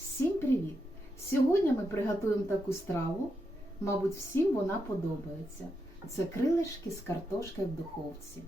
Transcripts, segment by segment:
Всім привіт! Сьогодні ми приготуємо таку страву, мабуть, всім вона подобається. Це крилишки з картошки в духовці.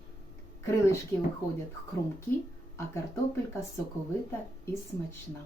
Крилишки виходять хрумкі, а картопелька соковита і смачна.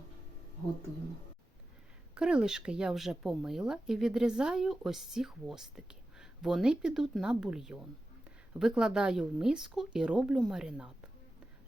Готуємо. Крилишки я вже помила і відрізаю ось ці хвостики. Вони підуть на бульйон. Викладаю в миску і роблю маринад.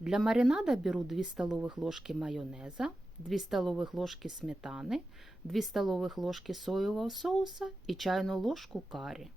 Для маринада беру 2 столових ложки майонеза, 2 столових ложки сметани, 2 столових ложки соєвого соуса і чайну ложку карі.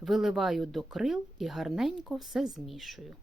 Виливаю до крил і гарненько все змішую.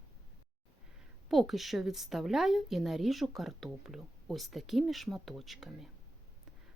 Поки що відставляю і наріжу картоплю ось такими шматочками.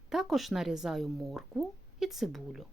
Також нарізаю моркву і цибулю.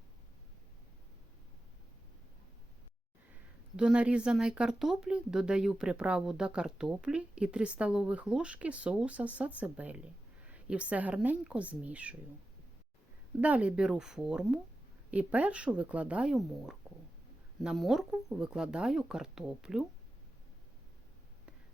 До нарізаної картоплі додаю приправу до картоплі і 3 столових ложки соуса сацебелі. І все гарненько змішую. Далі беру форму і першу викладаю моркву. На моркву викладаю картоплю,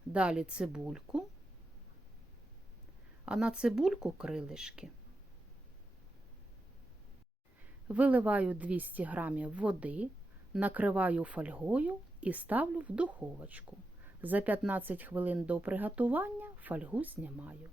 далі цибульку, а на цибульку крилишки. Виливаю 200 г води, накриваю фольгою і ставлю в духовочку. За 15 хвилин до приготування фольгу знімаю.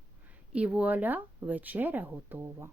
І вуаля, вечеря готова.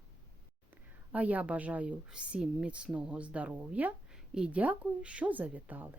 А я бажаю всім міцного здоров'я і дякую, що завітали.